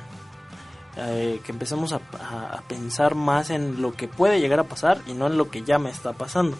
Eh, que empecemos a, a, pensar más en lo que puede llegar a pasar y no en lo que ya me está pasando.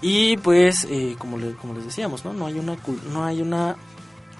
Y pues, eh, como, le, como les decíamos, ¿no? No hay una, no hay una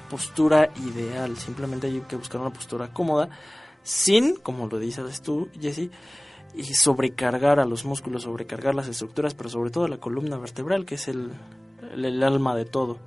postura ideal, simplemente hay que buscar una postura cómoda, sin, como lo dices tú, Jesse, y sobrecargar a los músculos, sobrecargar las estructuras, pero sobre todo la columna vertebral, que es el, el, el alma de todo.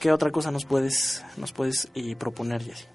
¿Qué otra cosa nos puedes, nos puedes eh, proponer, Jesse?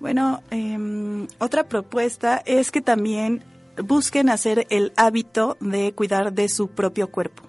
Bueno, eh, otra propuesta es que también busquen hacer el hábito de cuidar de su propio cuerpo.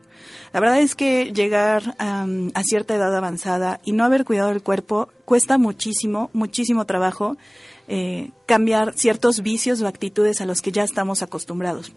La verdad es que llegar a cierta edad avanzada y no haber cuidado del cuerpo cuesta muchísimo, muchísimo trabajo eh, cambiar ciertos vicios o actitudes a los que ya estamos acostumbrados.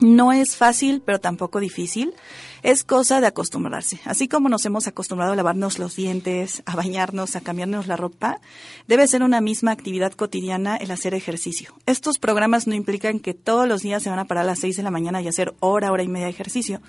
No es fácil, pero tampoco difícil. Es cosa de acostumbrarse. Así como nos hemos acostumbrado a lavarnos los dientes, a bañarnos, a cambiarnos la ropa, debe ser una misma actividad cotidiana el hacer ejercicio. Estos programas no implican que todos los días se van a parar a las 6 de la mañana y hacer hora, hora y media de ejercicio.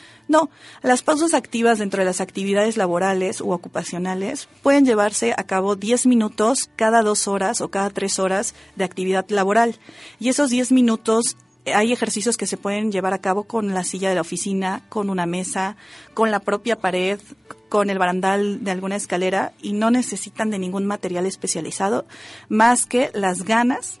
No, las pausas activas dentro de las actividades laborales u ocupacionales pueden llevarse a cabo 10 minutos cada dos horas o cada tres horas de actividad laboral. Y esos 10 minutos hay ejercicios que se pueden llevar a cabo con la silla de la oficina, con una mesa, con la propia pared, con el barandal de alguna escalera y no necesitan de ningún material especializado más que las ganas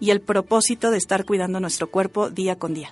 y el propósito de estar cuidando nuestro cuerpo día con día.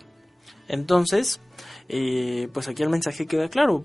Entonces, eh, pues aquí el mensaje queda claro.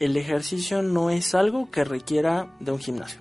El ejercicio no es algo que requiera de un gimnasio.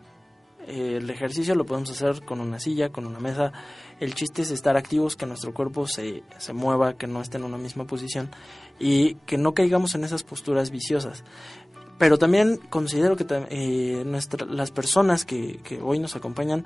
El ejercicio lo podemos hacer con una silla, con una mesa, el chiste es estar activos, que nuestro cuerpo se, se mueva, que no esté en una misma posición y que no caigamos en esas posturas viciosas. Pero también considero que eh, nuestra, las personas que, que hoy nos acompañan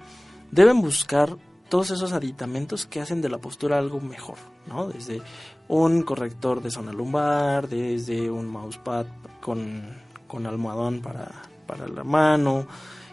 deben buscar todos esos aditamentos que hacen de la postura algo mejor, ¿no? Desde un corrector de zona lumbar, desde un mousepad con, con almohadón para, para la mano,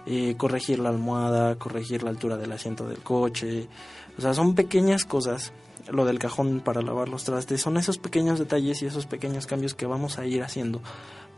eh, corregir la almohada, corregir la altura del asiento del coche, o sea, son pequeñas cosas. Lo del cajón para lavar los trastes, son esos pequeños detalles y esos pequeños cambios que vamos a ir haciendo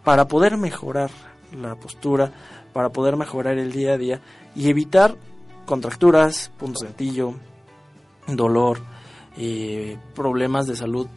para poder mejorar la postura, para poder mejorar el día a día y evitar contracturas, puntos de gatillo, dolor, eh, problemas de salud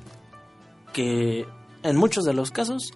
que en muchos de los casos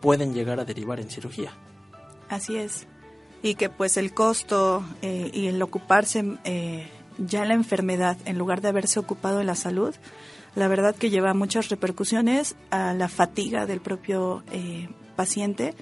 pueden llegar a derivar en cirugía. Así es. Y que pues el costo eh, y el ocuparse eh, ya la enfermedad, en lugar de haberse ocupado de la salud, la verdad que lleva muchas repercusiones a la fatiga del propio eh, paciente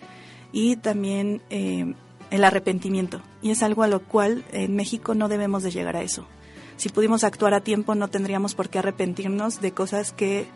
y también eh, el arrepentimiento. Y es algo a lo cual en México no debemos de llegar a eso. Si pudimos actuar a tiempo no tendríamos por qué arrepentirnos de cosas que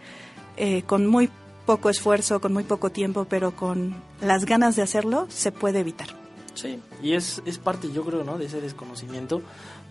eh, con muy poco esfuerzo, con muy poco tiempo, pero con las ganas de hacerlo, se puede evitar. Sí, y es, es parte, yo creo, ¿no? de ese desconocimiento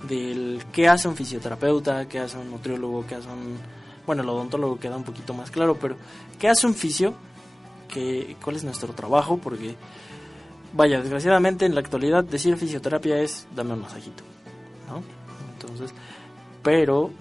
del qué hace un fisioterapeuta, qué hace un nutriólogo, qué hace un... Bueno, el odontólogo queda un poquito más claro, pero ¿qué hace un fisio? ¿Qué, ¿Cuál es nuestro trabajo? Porque, vaya, desgraciadamente en la actualidad decir fisioterapia es dame un masajito, ¿no? Entonces, pero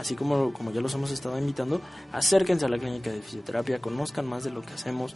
así como, como ya los hemos estado invitando, acérquense a la clínica de fisioterapia, conozcan más de lo que hacemos,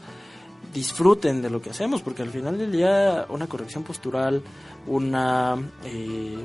disfruten de lo que hacemos, porque al final del día una corrección postural, una eh,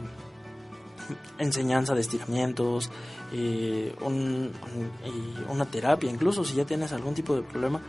enseñanza de estiramientos, eh, un, un, una terapia, incluso si ya tienes algún tipo de problema,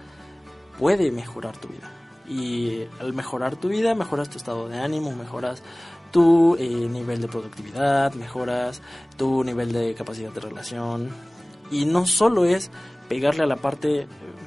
puede mejorar tu vida. Y al mejorar tu vida, mejoras tu estado de ánimo, mejoras tu eh, nivel de productividad, mejoras tu nivel de capacidad de relación. Y no solo es pegarle a la parte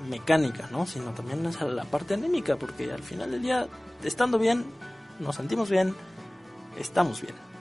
mecánica, ¿no? Sino también es a la parte anémica, porque al final del día, estando bien, nos sentimos bien, estamos bien.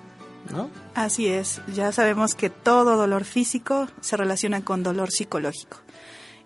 Así es, ya sabemos que todo dolor físico se relaciona con dolor psicológico.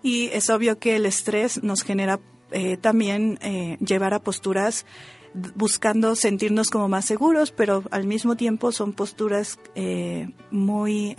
Y es obvio que el estrés nos genera eh, también eh, llevar a posturas buscando sentirnos como más seguros, pero al mismo tiempo son posturas eh, muy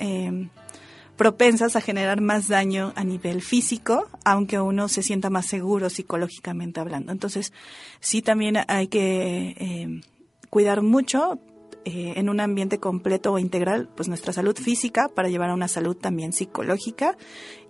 propensas a generar más daño a nivel físico, aunque uno se sienta más seguro psicológicamente hablando. Entonces, sí también hay que eh, cuidar mucho eh, en un ambiente completo o integral, pues nuestra salud física para llevar a una salud también psicológica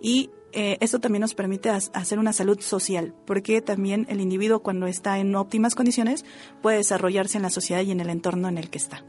y eh, esto también nos permite hacer una salud social, porque también el individuo cuando está en óptimas condiciones puede desarrollarse en la sociedad y en el entorno en el que está.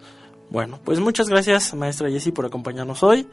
Bueno, pues muchas gracias, maestra Jessie, por acompañarnos hoy.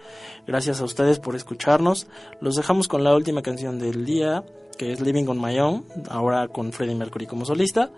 Gracias a ustedes por escucharnos. Los dejamos con la última canción del día, que es Living on My Own, ahora con Freddie Mercury como solista.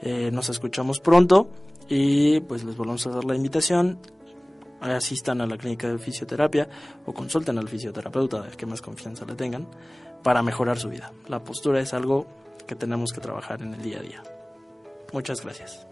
Eh, nos escuchamos pronto y pues les volvemos a dar la invitación. Asistan a la clínica de fisioterapia o consulten al fisioterapeuta, que más confianza le tengan, para mejorar su vida. La postura es algo que tenemos que trabajar en el día a día. Muchas gracias.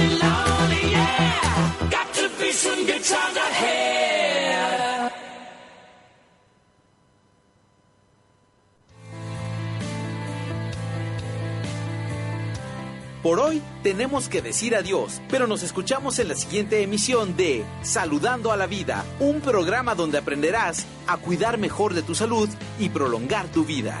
Tenemos que decir adiós, pero nos escuchamos en la siguiente emisión de Saludando a la Vida, un programa donde aprenderás a cuidar mejor de tu salud y prolongar tu vida.